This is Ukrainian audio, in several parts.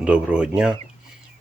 Доброго дня.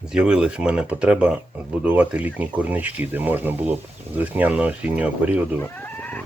З'явилась в мене потреба збудувати літні корнички, де можна було б з весняно-осіннього періоду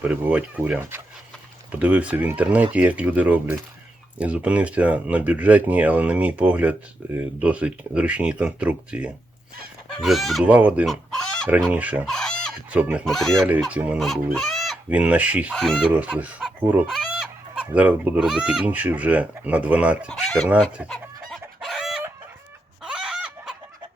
перебувати курям. Подивився в інтернеті, як люди роблять, і зупинився на бюджетній, але, на мій погляд, е, досить зручній конструкції. Вже збудував один раніше підсобних матеріалів, які в мене були. Він на 6-7 дорослих курок. Зараз буду робити інший вже на 12-14.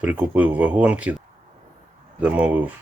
Прикупив вагонки, замовив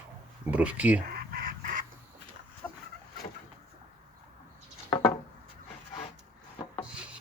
бруски.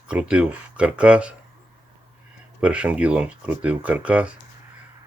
Скрутив каркас. Першим ділом скрутив каркас.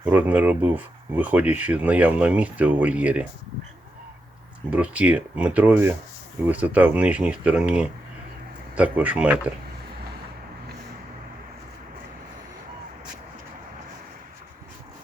Розмір робив, виходячи з наявного місця у вольєрі. Бруски метрові, висота в нижній стороні також метр.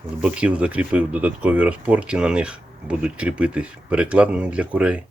З боків закріпив додаткові розпорки, на них будуть кріпитись перекладини для курей.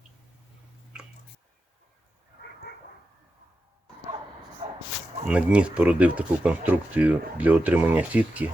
На дні спорудив таку конструкцію для отримання сітки,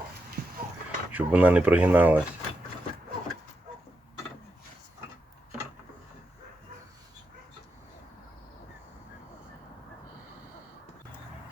щоб вона не прогиналась.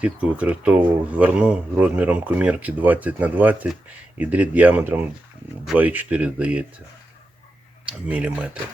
Сітку використовував зварну з розміром комірки 20 на 20 і дріт діаметром 2,4, здається, міліметрів.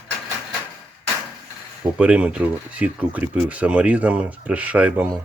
По периметру сітку укріпив саморізами з прес-шайбами.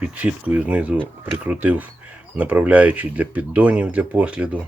Під сіткою знизу прикрутив направляючий для піддонів для посліду.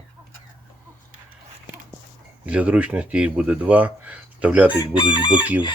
Для зручності їх буде два. Вставлятись будуть з боків.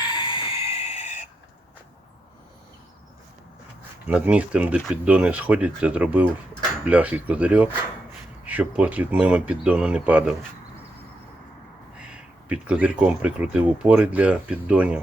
Над місцем, де піддони сходяться, зробив бляхи козирьок, щоб послід мимо піддону не падав. Під козирьком прикрутив упори для піддонів.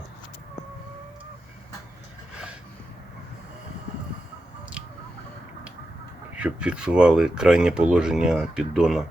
Щоб фіксували крайнє положення піддона.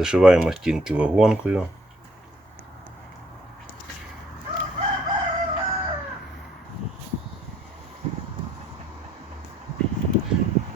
Зашиваємо стінки вагонкою.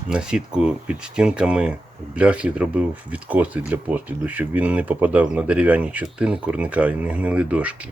На сітку під стінками в бляхи зробив відкоси для посліду, щоб він не попадав на дерев'яні частини курника і не гнили дошки.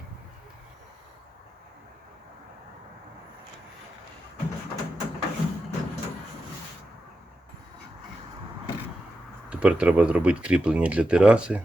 Тепер треба зробити кріплення для тераси.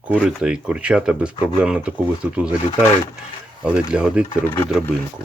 Кури та і курчата без проблем на таку висоту залітають, але для годиці роблю драбинку.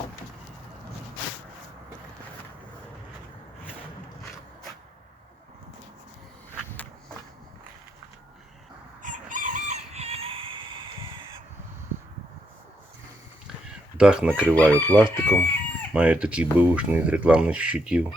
Дах накриваю пластиком. Маю такий беушний з рекламних щитів.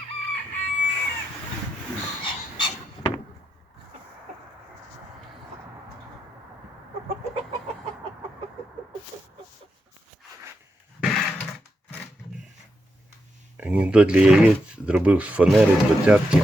Гніздо для яєць зробив з фанери, двадцятки.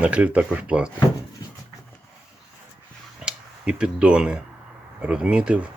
Накрив також пластиком. І піддони розмітив.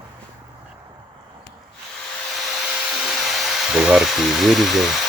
Болгаркою вирізав.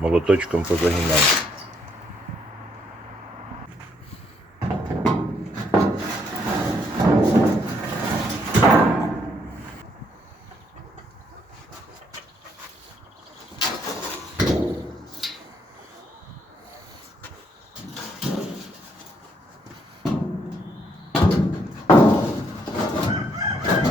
Молоточком позагинав.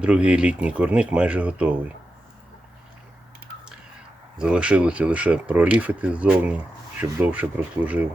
Другий літній курник майже готовий. Залишилося лише проліфити ззовні, щоб довше прослужив.